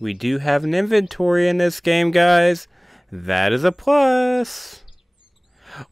We do have an inventory in this game, guys. That is a plus.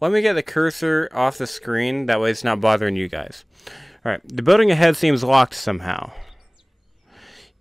Let me get the cursor off the screen. That way it's not bothering you guys. Alright, the building ahead seems locked somehow.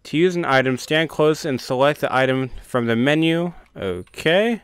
To use an item, stand close and select the item from the menu. Okay.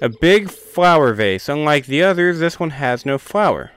A big flower vase. Unlike the others, this one has no flower.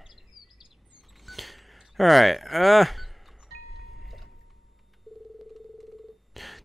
Alright, uh...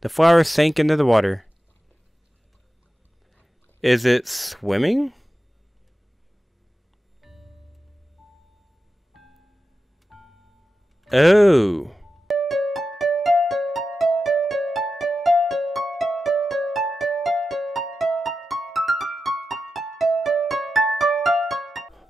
The flower sank into the water. Is it swimming? Oh.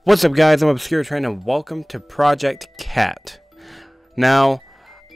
What's up guys, I'm ObscureTrain and welcome to Project Kat. Now,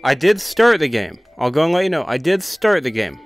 I did start the game. I'll go and let you know, I did start the game.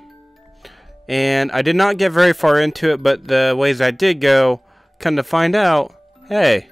And I did not get very far into it, but the ways I did go, come to find out, hey,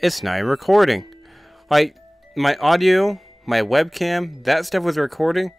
it's not recording. Like, my audio, my webcam, that stuff was recording,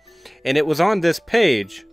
and it was on this page,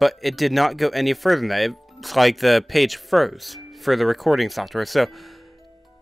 but it did not go any further than that. It's like the page froze for the recording software. So,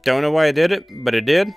don't know why I did it, but it did.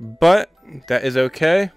But, that is okay.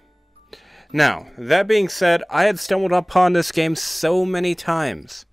Now, that being said, I had stumbled upon this game so many times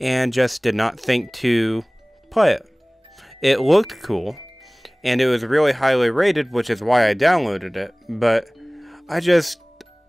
and just did not think to play it. It looked cool and it was really highly rated, which is why I downloaded it, but I just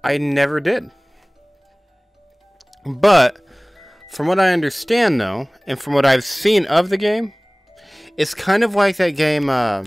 I never did. But from what I understand, though, and from what I've seen of the game, it's kind of like that game, uh,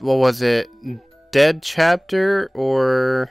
what was it? Dead Chapter or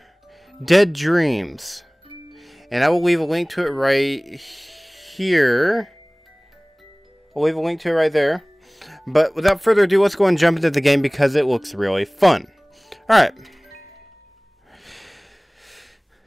Dead Dreams. And I will leave a link to it right here. I'll leave a link to it right there. But without further ado, let's go and jump into the game because it looks really fun. Alright.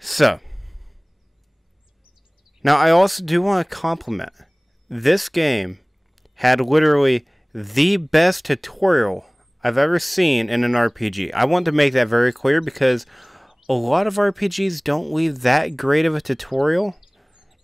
So, now, I also do want to compliment. This game had literally the best tutorial I've ever seen in an RPG. I want to make that very clear because a lot of RPGs don't leave that great of a tutorial,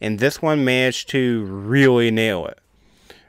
and this one managed to really nail it.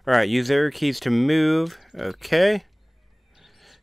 Alright, use arrow keys to move. Okay.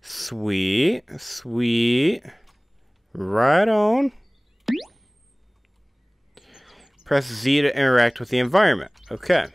Sweet. Sweet. Right on. Press Z to interact with the environment. Okay.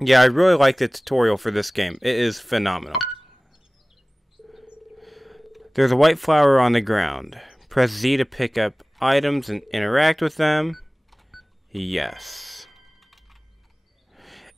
Yeah, I really like the tutorial for this game. It is phenomenal. There's a white flower on the ground. Press Z to pick up items and interact with them. Yes.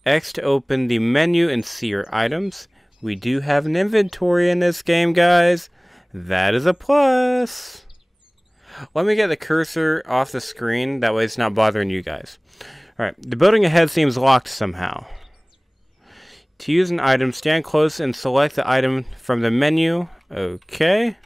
X to open the menu and see your items. We do have an inventory in this game, guys. That is a plus. Let me get the cursor off the screen. That way it's not bothering you guys. Alright, the building ahead seems locked somehow. To use an item, stand close and select the item from the menu. Okay.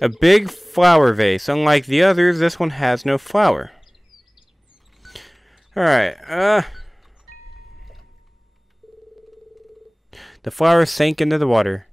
A big flower vase. Unlike the others, this one has no flower. Alright, uh... The flower sank into the water.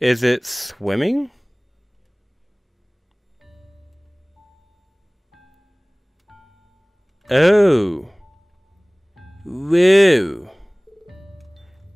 Is it swimming? Oh. Whoa.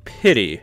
Pity.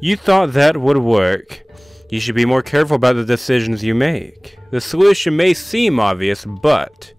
You thought that would work. You should be more careful about the decisions you make. The solution may seem obvious, but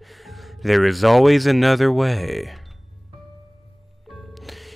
there is always another way.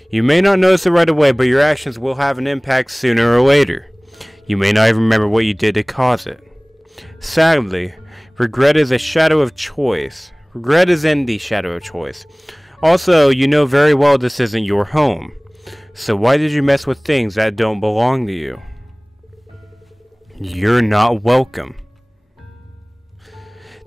You may not notice it right away, but your actions will have an impact sooner or later. You may not even remember what you did to cause it. Sadly, regret is a shadow of choice. Regret is in the shadow of choice. Also, you know very well this isn't your home. So why did you mess with things that don't belong to you? You're not welcome.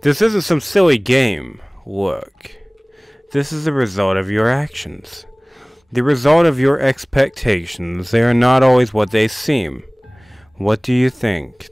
This isn't some silly game. Look. This is the result of your actions. The result of your expectations. They are not always what they seem. What do you think?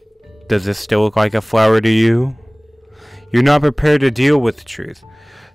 Does this still look like a flower to you? You're not prepared to deal with the truth.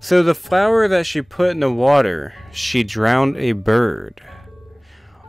So the flower that she put in the water, she drowned a bird.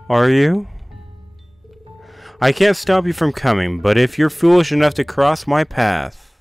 Are you? I can't stop you from coming, but if you're foolish enough to cross my path,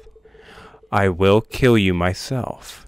I will kill you myself.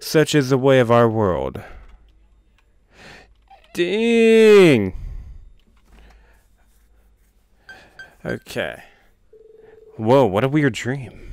Such is the way of our world. Ding! Okay. Whoa, what a weird dream.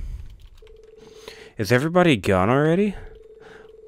Is everybody gone already?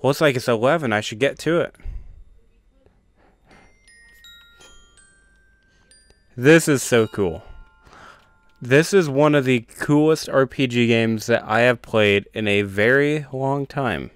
Looks like it's 11. I should get to it. This is so cool. This is one of the coolest RPG games that I have played in a very long time.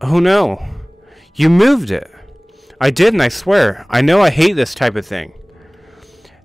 Oh no. You moved it. I didn't, I swear. I know I hate this type of thing.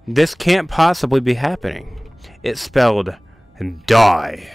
This can't possibly be happening. It's spelled die.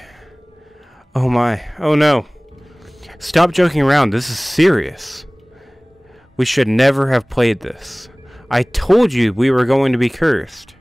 Oh my. Oh no. Stop joking around. This is serious. We should never have played this. I told you we were going to be cursed.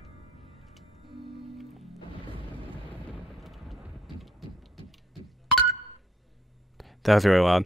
That was really loud.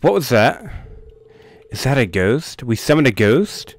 What was that? Is that a ghost? We summoned a ghost?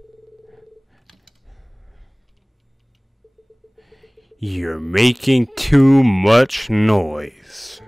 You're making too much noise.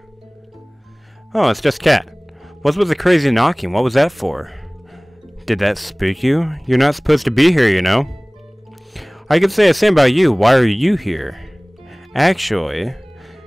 Oh, it's just Kat. What was the crazy knocking? What was that for? Did that spook you? You're not supposed to be here, you know. I could say the same about you. Why are you here? Actually,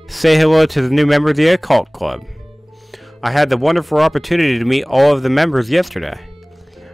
say hello to the new member of the Occult Club. I had the wonderful opportunity to meet all of the members yesterday.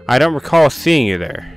I don't recall seeing you there.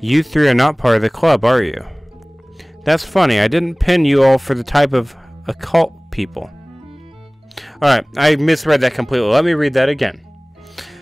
You three are not part of the club, are you? That's funny. I didn't pin you all for the type of occult people. Alright, I misread that completely. Let me read that again.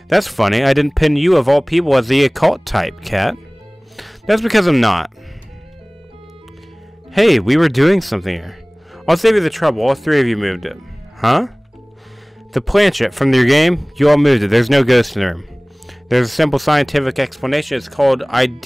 That's funny. I didn't pin you of all people as the occult type, Kat. That's because I'm not. Hey, we were doing something here. I'll save you the trouble. All three of you moved it. Huh? The planchette from your game, you all moved it. There's no ghost in the room. There's a simple scientific explanation. It's called ide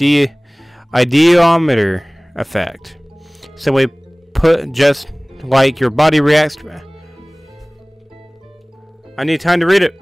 ideomotor effect. So we put just like your body reacts to I need time to read it.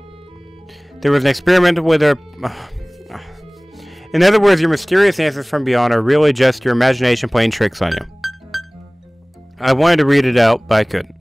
There was an experiment with a... In other words, your mysterious answers from beyond are really just your imagination playing tricks on you. I wanted to read it out, but I couldn't.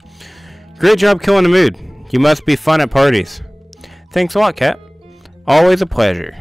Great job killing the mood. You must be fun at parties. Thanks a lot, Kat. Always a pleasure.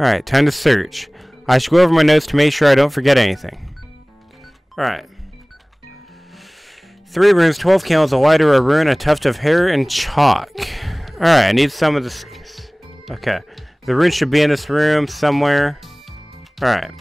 Alright, time to search. I should go over my notes to make sure I don't forget anything. Alright. Three runes, 12 candles, a lighter, a rune, a tuft of hair, and chalk. Alright, I need some of this. Okay. The rune should be in this room somewhere. Alright.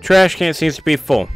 Trash can seems to be full.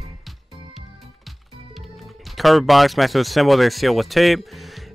Cardboard box with symbol, they're sealed with tape.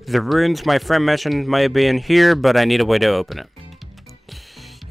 The runes my friend mentioned might be in here, but I need a way to open it.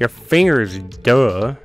Your fingers, duh.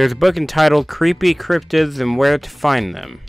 There's a book entitled Creepy Cryptids and Where to Find Them.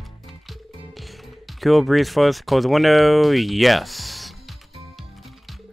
Cool breeze flows, close the window, yes.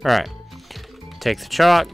Alright. Take the chalk.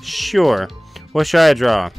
Sure. What should I draw?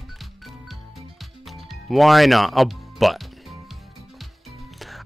Why not? A butt.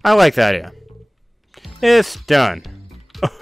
I like that idea. It's done.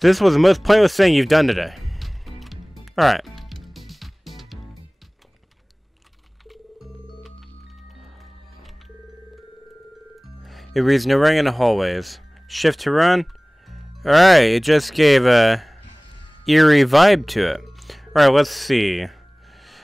this was the most pointless thing you've done today. Alright. It reads no running in the hallways. Shift to run. Alright, it just gave a eerie vibe to it. Alright, let's see.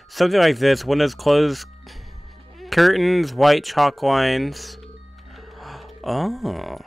Something like this. Windows closed. Curtains, white chalk lines. Oh.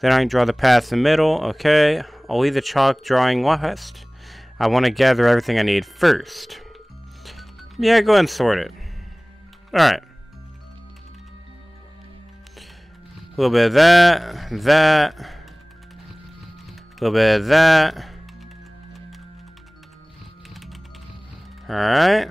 Then I can draw the path in the middle. Okay. I'll leave the chalk drawing west. I want to gather everything I need first. Yeah, go ahead and sort it. Alright. A little bit of that, that, a little bit of that. Alright.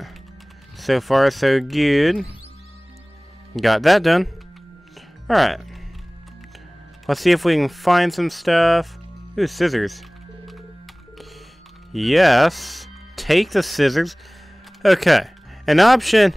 So far, so good. Got that done. Alright. Let's see if we can find some stuff. Ooh, scissors. Yes. Take the scissors. Okay. An option,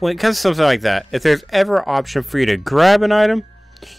when it comes to something like that, if there's ever an option for you to grab an item,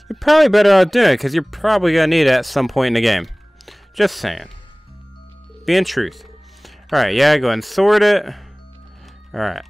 you're probably better off doing it, because you're probably going to need it at some point in the game. Just saying. Being truth. Alright, yeah, go and sort it. Alright.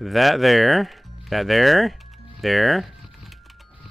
That there. That there. There.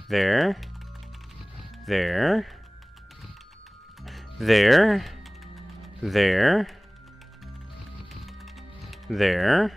There. There. There. There. There.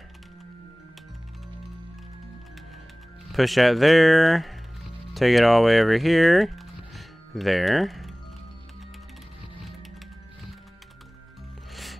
Push that there. Take it all the way over here. There.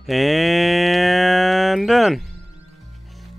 And done.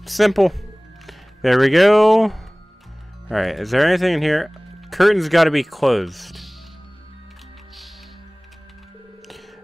Simple. There we go. Alright, is there anything in here? Curtains gotta be closed.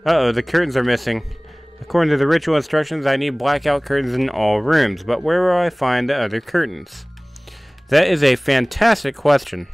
Uh-oh, the curtains are missing. According to the ritual instructions, I need blackout curtains in all rooms, but where will I find the other curtains? That is a fantastic question.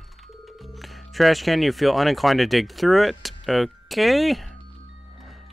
Trash can, you feel uninclined to dig through it. Okay.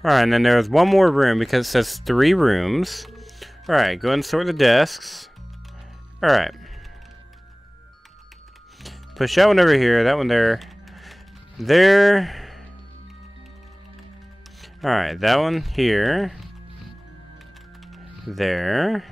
Alright, and then there's one more room because it says three rooms. Alright, go and sort the desks. Alright. Push that one over here, that one there. There. Alright, that one here. There.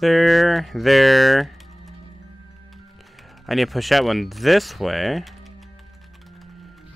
There, there. I need to push that one this way.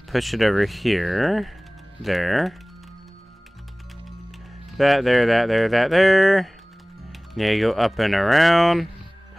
Push it over here. There. That, there, that, there, that, there. Now you go up and around.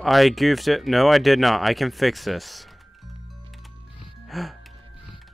I goofed it. No, I did not. I can fix this.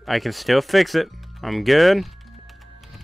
I can still fix it. I'm good.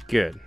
Good.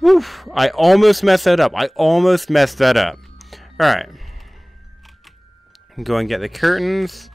Whew. I almost messed that up. I almost messed that up. Alright. Go and get the curtains.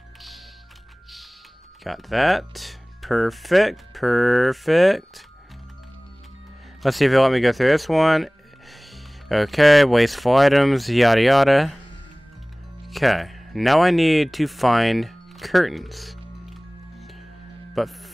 Got that. Perfect. Perfect. Let's see if it'll let me go through this one. Okay, wasteful items, yada yada. Okay, now I need to find curtains.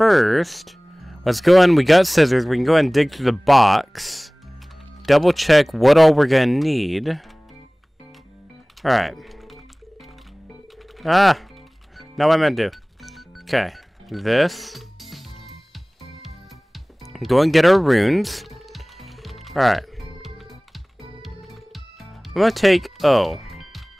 First, let's go in. We got scissors. We can go and dig through the box. Double check what all we're going to need. Alright. Ah! Now what I meant to do. Okay. This. Go and get our runes. Alright. I'm gonna take O.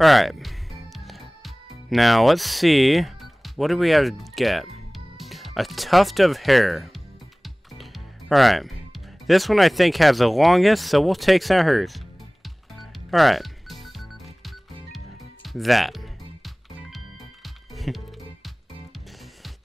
Alright. Now, let's see. What do we have to get? A tuft of hair. Alright. This one I think has the longest, so we'll take some hers. Alright. That.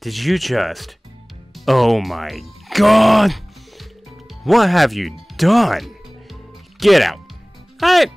Did you just... Oh my god! What have you done? Get out. Alright.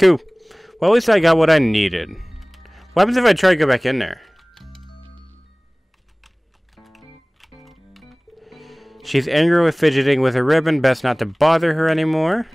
Cool. Well, at least I got what I needed. What happens if I try to go back in there? She's angry with fidgeting with a ribbon. Best not to bother her anymore.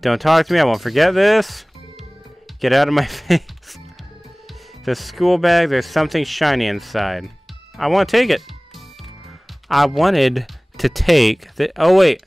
Don't talk to me. I won't forget this. Get out of my face. The school bag. There's something shiny inside. I want to take it. I wanted to take the... Oh, wait.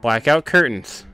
Blackout curtains.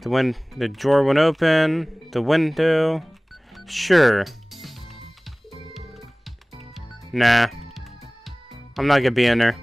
The win the drawer went open. The window. Sure. Nah. I'm not gonna be in there.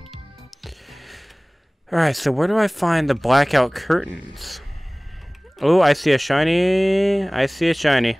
Alright, so where do I find the blackout curtains? Oh, I see a shiny. I see a shiny.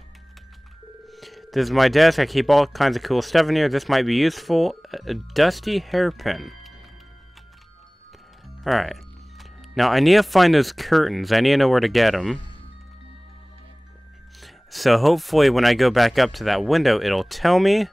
This is my desk. I keep all kinds of cool stuff in here. This might be useful. A dusty hairpin. Alright. Now, I need to find those curtains. I need to know where to get them. So, hopefully, when I go back up to that window, it'll tell me.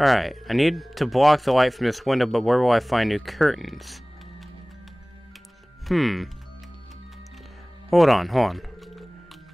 Alright, I need to block the light from this window, but where will I find new curtains? Hmm. Hold on, hold on.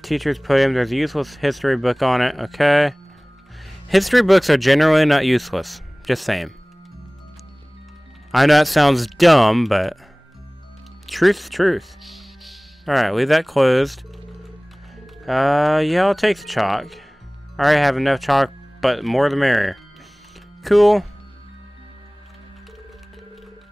Teacher's podium, there's a useless history book on it, okay. History books are generally not useless. Just saying. I know that sounds dumb, but... Truth's truth. Alright, leave that closed. Uh, yeah, I'll take the chalk. I already have enough chalk, but more the merrier. Cool.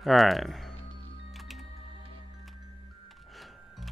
Alright.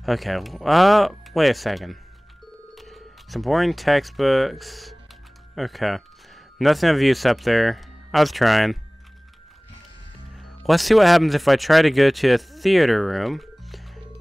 Okay, uh, wait a second. Some boring textbooks. Okay. Nothing of use up there. I was trying. Let's see what happens if I try to go to a theater room.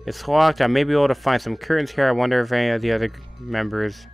It's locked. I may be able to find some curtains here. I wonder if any of the other members...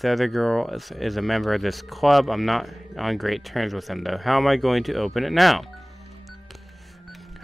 The other girl is, is a member of this club. I'm not on great terms with them, though. How am I going to open it now?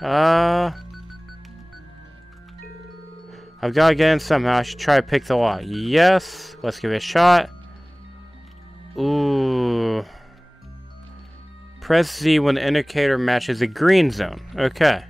Uh... I've got to get in somehow. I should try to pick the lock. Yes. Let's give it a shot. Ooh. Press Z when the indicator matches the green zone. Okay.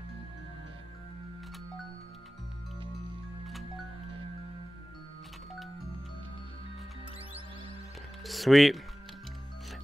Sweet.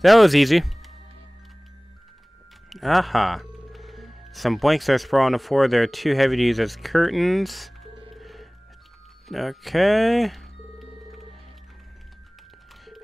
That was easy. Aha. Some blanks are sprawled on the floor. They're too heavy to use as curtains. Okay.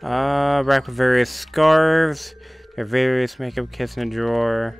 Uh, rack with various scarves. There are various makeup kits in the drawer.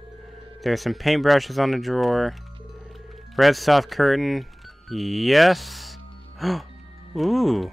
There's some paintbrushes on the drawer. Red soft curtain. Yes. Ooh.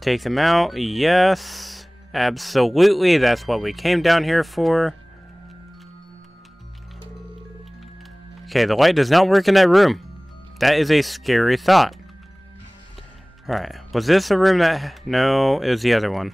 Take them out. Yes. Absolutely. That's what we came down here for. Okay, the light does not work in that room. That is a scary thought. Alright, was this a room that... No, it was the other one.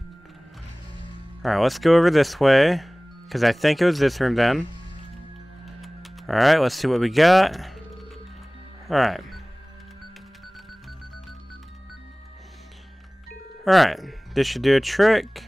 Alright, let's go over this way. Because I think it was this room then. Alright, let's see what we got. Alright. Alright, this should do a trick.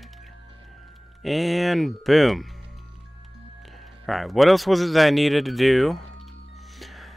And boom. Alright, what else was it that I needed to do?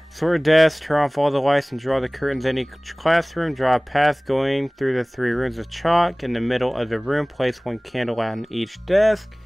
Sort desk, turn off all the lights and draw the curtains in each classroom. Draw a path going through the three rooms of chalk. In the middle of the room, place one candle on each desk.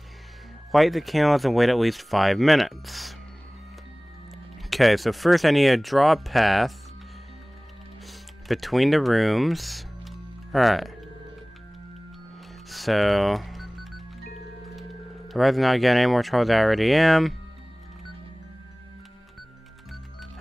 Light the candles and wait at least five minutes. Okay, so first I need to draw a path between the rooms. Alright. So, I'd rather not get any more trouble than I already am.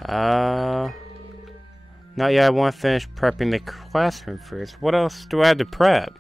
Uh, not yet. I want to finish prepping the classroom first. What else do I have to prep?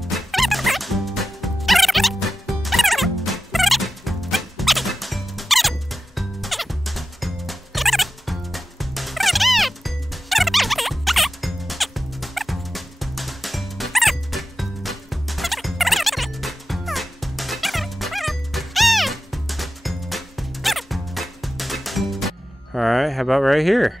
Alright, how about right here?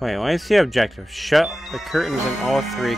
Wait, let me see objective. Shut the curtains in all three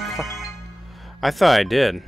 I thought I did.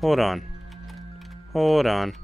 Hold on. Hold on.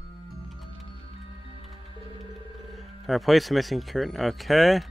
Replace the missing curtain. Okay.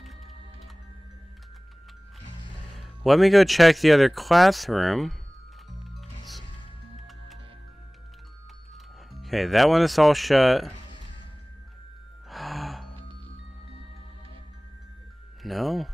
Let me go check the other classroom. Okay, that one is all shut. No?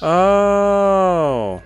Oh!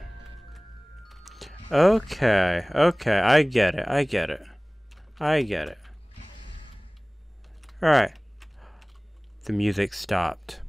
Okay, okay, I get it, I get it. I get it. Alright. The music stopped.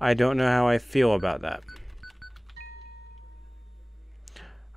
I don't know how I feel about that.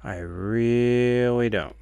I really don't.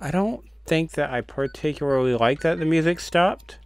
I don't think that I particularly like that the music stopped.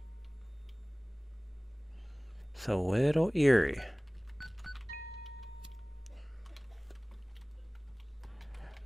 It's a little eerie.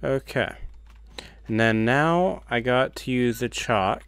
Okay. And then now I got to use the chalk.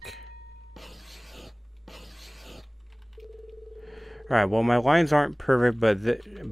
Alright, well my lines aren't perfect, but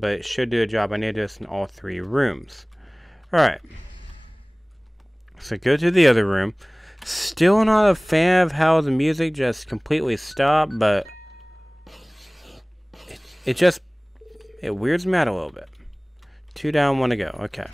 but it should do a job. I need this in all three rooms. Alright. So go to the other room. Still not a fan of how the music just completely stopped, but it, it just it weirds me out a little bit. Two down, one to go. Okay.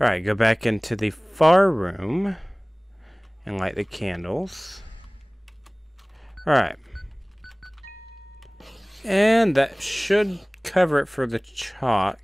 Alright, go back into the far room and light the candles. Alright. And that should cover it for the chalk.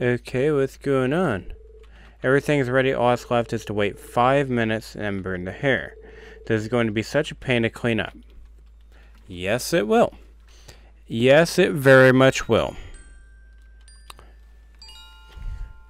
Okay, what's going on? Everything is ready. All that's left is to wait five minutes and burn the hair. This is going to be such a pain to clean up. Yes, it will. Yes, it very much will.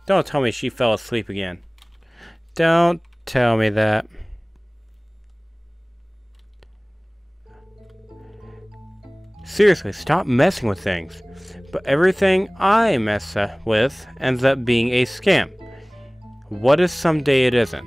Don't tell me she fell asleep again. Don't tell me that. Seriously, stop messing with things. But everything I mess with ends up being a scam. What if someday it isn't?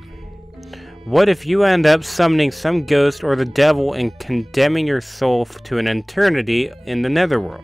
What if you end up summoning some ghost or the devil and condemning your soul to an eternity in the netherworld?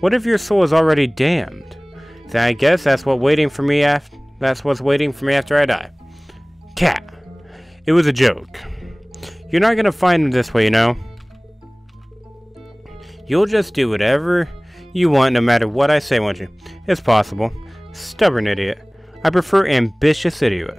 What if your soul is already damned? Then I guess that's what waiting for me after that's what's waiting for me after I die. Kat. It was a joke. You're not gonna find him this way, you know. You'll just do whatever you want no matter what I say, won't you? It's possible. Stubborn idiot. I prefer ambitious idiot.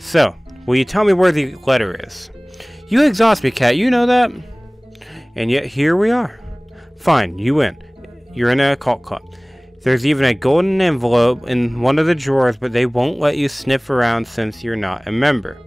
So, will you tell me where the letter is? You exhaust me, Kat. You know that. And yet here we are. Fine, you win. You're in a cult club. There's even a golden envelope in one of the drawers, but they won't let you sniff around since you're not a member.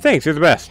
Thanks, you're the best.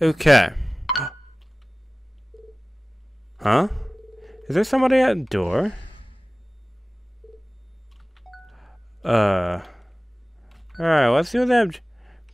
Okay. Huh? Is there somebody at the door? Uh. Alright, let's do that.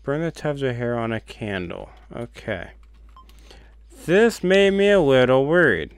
Burn the tubs of hair on a candle. Okay. This made me a little worried.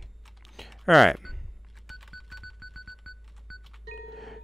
Alright.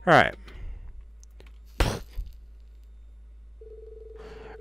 Alright.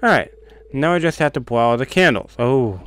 Alright. Now I just have to blow out the candles. Oh.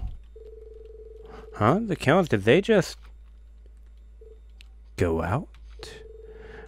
Huh? The candles, did they just go out?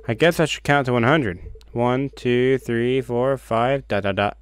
I guess I should count to 100. 1, 2, 3, 4, 5, dot dot dot.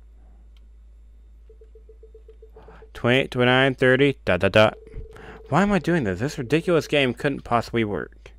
28, 29, 30, dot dot dot. Why am I doing this? This ridiculous game couldn't possibly work.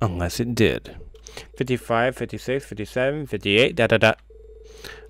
Unless it did. 55, 56, 57, 58, dot dot dot.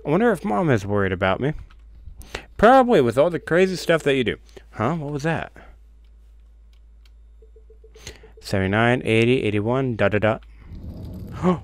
I wonder if mom is worried about me. Probably with all the crazy stuff that you do. Huh? What was that? 79, 80, 81, dot dot dot. Oh,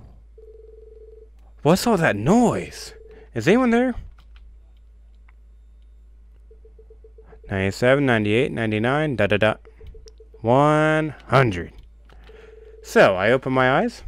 What's all that noise? Is anyone there? 97, 98, 99, dot dot dot. 100. So, I open my eyes.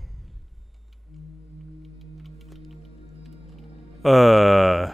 Uh.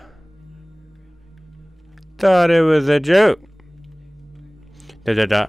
Thought it was a joke. Da da da.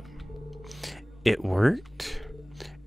It worked.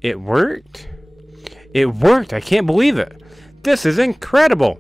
It worked. It worked. I can't believe it. This is incredible.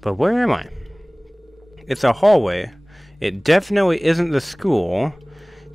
But where am I? It's a hallway. It definitely isn't the school.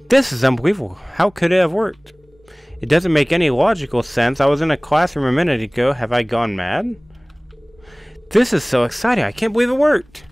This is unbelievable. How could it have worked? It doesn't make any logical sense. I was in a classroom a minute ago. Have I gone mad? This is so exciting. I can't believe it worked.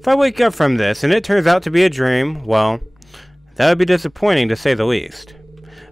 If I wake up from this and it turns out to be a dream, well, that would be disappointing to say the least.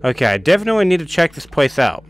Okay, I definitely need to check this place out.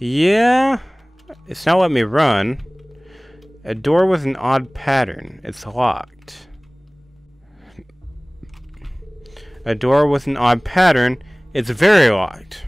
Yeah, it's not letting me run. A door with an odd pattern. It's locked. A door with an odd pattern. It's very locked.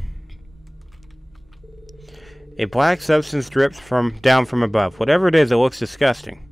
A black substance drips from down from above. Whatever it is, it looks disgusting.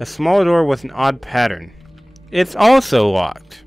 A small door with an odd pattern. It's also locked.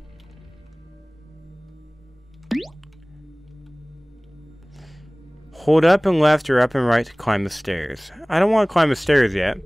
Hold up and left or up and right to climb the stairs. I don't want to climb the stairs yet.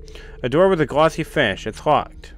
A door with a glossy finish. It's locked.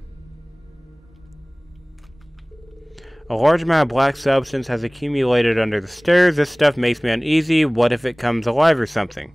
A large amount of black substance has accumulated under the stairs. This stuff makes me uneasy. What if it comes alive or something?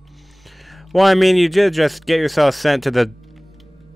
Well, I mean, you did just get yourself sent to the...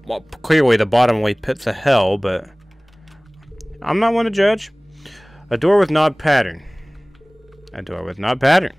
Well, clearly the bottomly pits of hell, but... I'm not one to judge. A door with knob pattern. A door with knob pattern.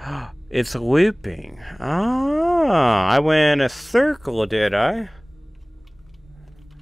It's looping. Ah, I went a circle, did I?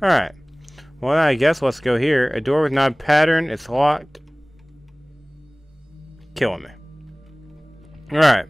Alright. Well, I guess let's go here. A door with knob pattern. It's locked. Killing me. Alright.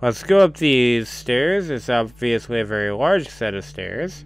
Let's go up these stairs. It's obviously a very large set of stairs.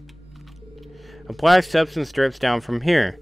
A black substance drips down from here.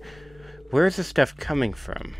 Where's the stuff coming from?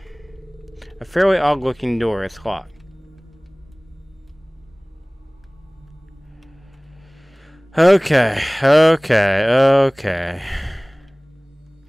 A fairly odd looking door is locked. Okay, okay, okay.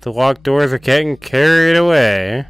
The locked doors are getting carried away.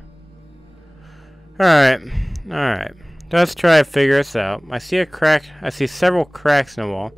Alright, alright. Let's try to figure this out. I see a crack. I see several cracks in the wall.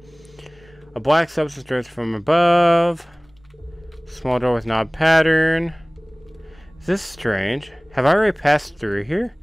A black substance drips from above. Small door with knob pattern. Is this strange? Have I already passed through here?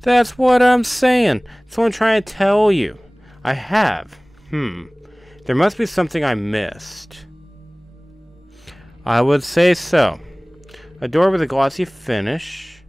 That's what I'm saying. That's what I'm trying to tell you. I have. Hmm. There must be something I missed. I would say so. A door with a glossy finish.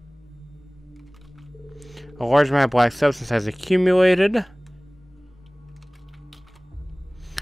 A large amount of black substance has accumulated.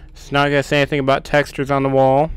It's not going to say anything about textures on the wall.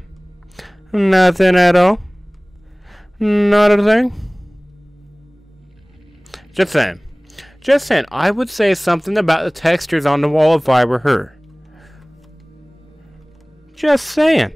Nothing at all. Not a thing. Just saying. Just saying. I would say something about the textures on the wall if I were her. Just saying.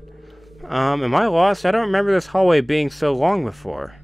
Um, am I lost? I don't remember this hallway being so long before.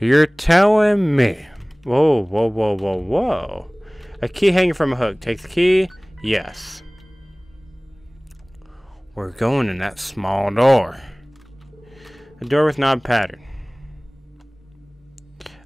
You're telling me. Whoa, whoa, whoa, whoa, whoa. A key hanging from a hook. Take the key. Yes. We're going in that small door. A door with knob pattern.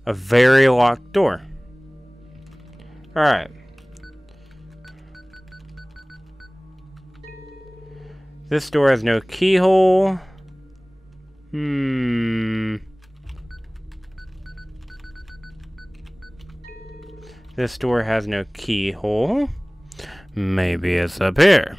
A very locked door. Alright. This door has no keyhole. Hmm. This door has no keyhole. Maybe it's up here.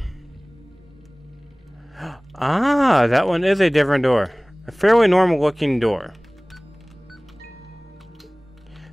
Ah, that one is a different door. A fairly normal looking door.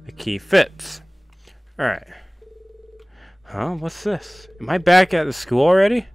The key fits. Alright. Huh? What's this? Am I back at the school already?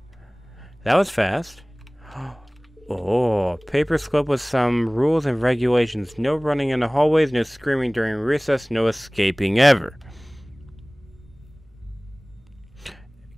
That was fast. Oh, paper slip with some rules and regulations. No running in the hallways, no screaming during recess, no escaping ever.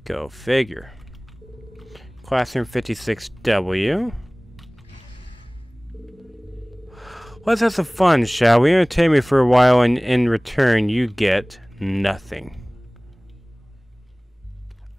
Go figure. Classroom 56W. Let's have some fun, shall we? Entertain me for a while, and in return, you get nothing.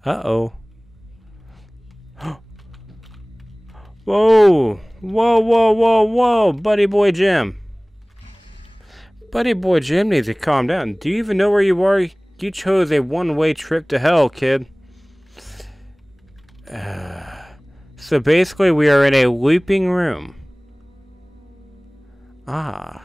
Uh-oh. Whoa! Whoa, whoa, whoa, whoa! Buddy Boy Jim. Buddy Boy Jim needs to calm down. Do you even know where you are? You chose a one-way trip to hell, kid. so basically, we are in a looping room. Ah.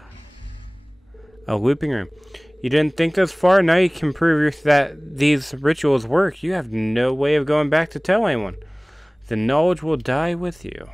A looping room. You didn't think this far? Now you can prove that these rituals work. You have no way of going back to tell anyone. The knowledge will die with you.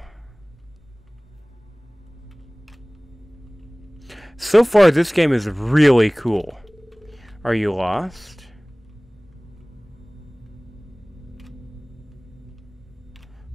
So far, this game is really cool. Are you lost?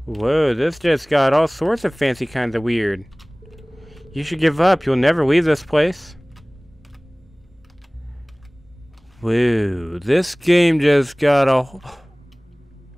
Whoa, this just got all sorts of fancy kinds of weird. You should give up. You'll never leave this place. Whoa, this game just got a...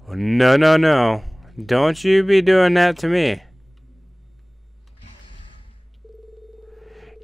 No, no, no. Don't you be doing that to me.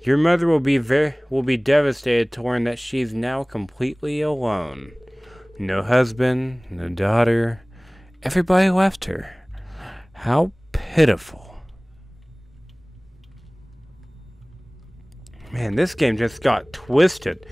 Your mother will be very will be devastated to learn that she's now completely alone. No husband, no daughter. Everybody left her. How pitiful. Man, this game just got twisted.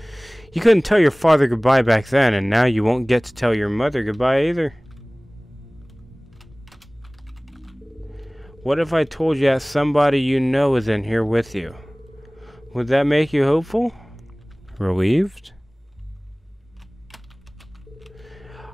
You couldn't tell your father goodbye back then, and now you won't get to tell your mother goodbye either. What if I told you that somebody you know is in here with you? Would that make you hopeful? Relieved?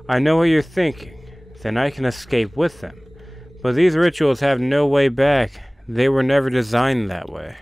I know what you're thinking. Then I can escape with them. But these rituals have no way back. They were never designed that way.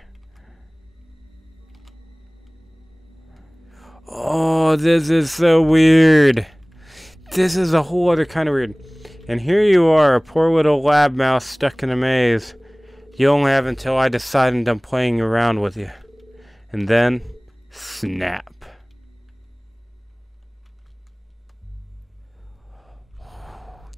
Oh, this is so weird. This is a whole other kind of weird. And here you are, a poor little lab mouse stuck in a maze. You only have until I decide I'm done playing around with you. And then, snap.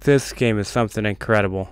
This game is something incredible.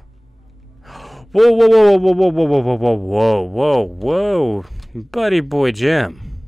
Whoa, whoa, whoa, whoa, whoa, whoa, whoa, whoa, whoa, whoa, whoa, whoa. Buddy boy Jim.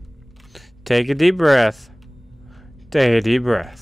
Take a deep breath. Take a deep breath.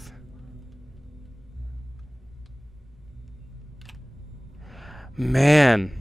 Man.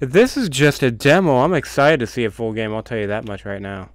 If this is just a demo, I'm excited to see a full game. I'll tell you that much right now.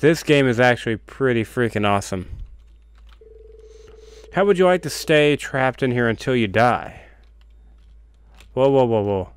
This game is actually pretty freaking awesome. How would you like to stay trapped in here until you die? Whoa, whoa, whoa, whoa.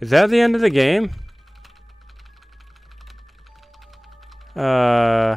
Is that the end of the game? Uh...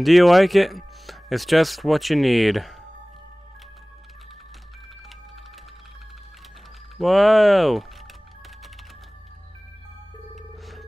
Do you like it? It's just what you need. Whoa!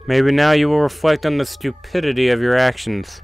Maybe now you will reflect on the stupidity of your actions.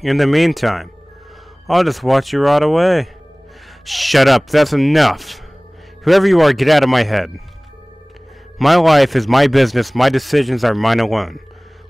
In the meantime, I'll just watch you rot away. Shut up, that's enough. Whoever you are, get out of my head. My life is my business, my decisions are mine alone.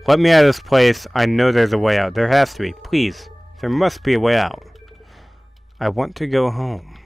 Let me out of this place, I know there's a way out. There has to be. Please, there must be a way out. I want to go home.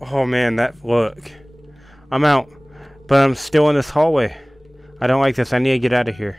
Oh man, that look. I'm out, but I'm still in this hallway. I don't like this. I need to get out of here.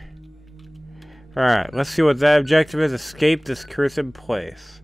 Alright, let's see what that objective is. Escape this cursed place.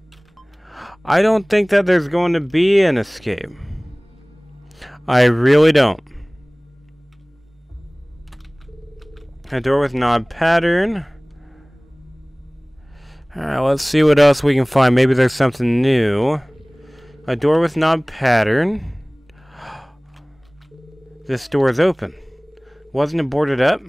I don't think that there's going to be an escape. I really don't. A door with knob pattern. Alright, let's see what else we can find. Maybe there's something new. A door with knob pattern. This door is open. Wasn't it boarded up?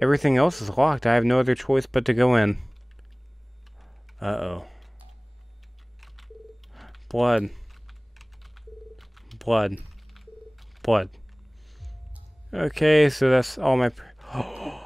Everything else is locked. I have no other choice but to go in. Uh-oh. Blood. Blood. Blood. Okay, so that's all my...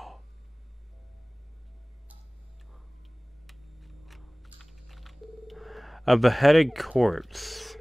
A beheaded corpse.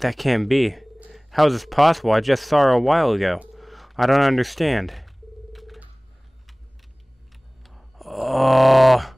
That can't be. How is this possible? I just saw her a while ago. I don't understand. Oh.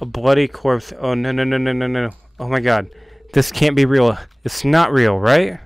A bloody corpse. Oh, no, no, no, no, no, no. Oh my god. This can't be real. It's not real, right?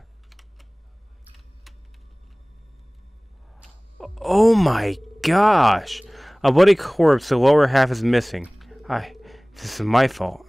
Oh my gosh. A bloody corpse, the lower half is missing. I... This is my fault.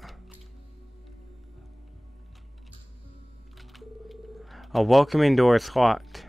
A welcoming door is locked.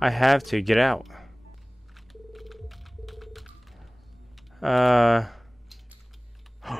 I have to get out. Uh,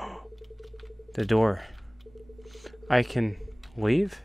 the door. I can leave?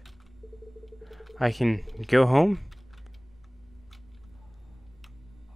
I can go home?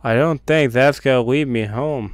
I don't think that's gonna lead me home.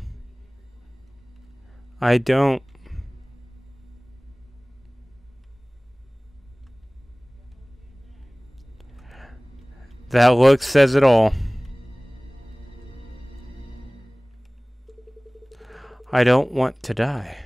I don't. That look says it all. I don't want to die.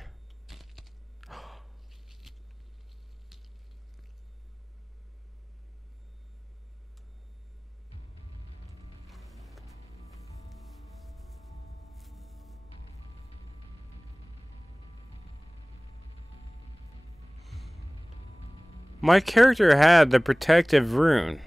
My character had the protective rune.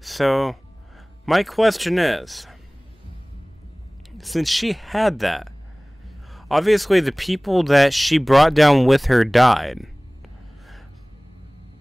So, my question is, since she had that, obviously the people that she brought down with her died.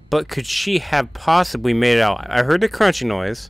But could she have possibly made it out? I heard the crunchy noise.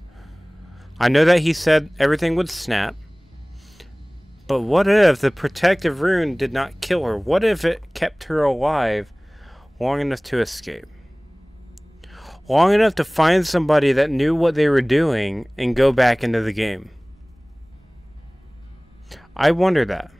I know that he said everything would snap. But what if the protective rune did not kill her? What if it kept her alive long enough to escape? long enough to find somebody that knew what they were doing and go back into the game. I wonder that.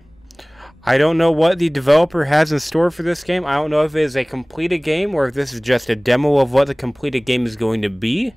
I don't know what the developer has in store for this game. I don't know if it is a completed game or if this is just a demo of what the completed game is going to be.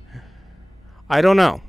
I don't know.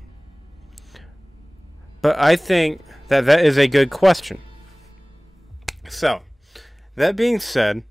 But I think that that is a good question. So, that being said,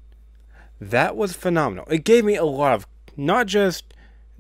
that was phenomenal. It gave me a lot of not just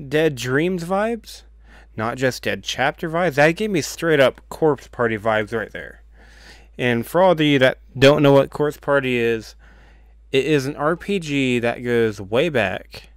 Dead Dreams vibes, not just Dead Chapter vibes. That gave me straight up Corpse Party vibes right there. And for all of you that don't know what Corpse Party is, it is an RPG that goes way back.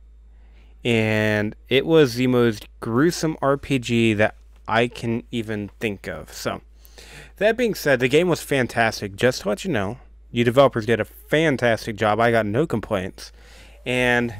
And it was the most gruesome RPG that I can even think of. So, that being said, the game was fantastic. Just to let you know, you developers did a fantastic job. I got no complaints. And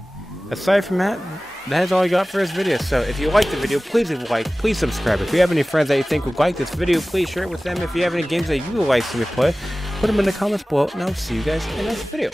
aside from that, that is all I got for this video. So if you like the video, please leave a like, please subscribe. If you have any friends that you think would like this video, please share it with them. If you have any games that you would like to play, put them in the comments below, and I'll see you guys in the next video.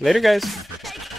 Later, guys.